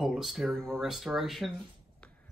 Paul at Steering Wheel Restoration.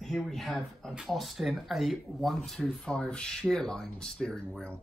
Here we have an Austin A125 Sheerline steering wheel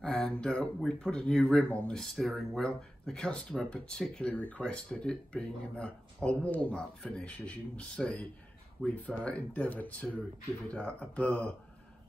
and uh, we put a new rim on this steering wheel. The customer particularly requested it being in a, a walnut finish as you can see. We've uh, endeavoured to give it a, a burr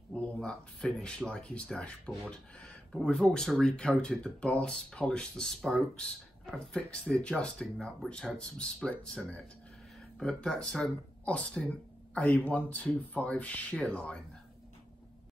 walnut finish like his dashboard. But we've also recoated the boss, polished the spokes and fixed the adjusting nut which had some splits in it but that's an Austin A125 shear line.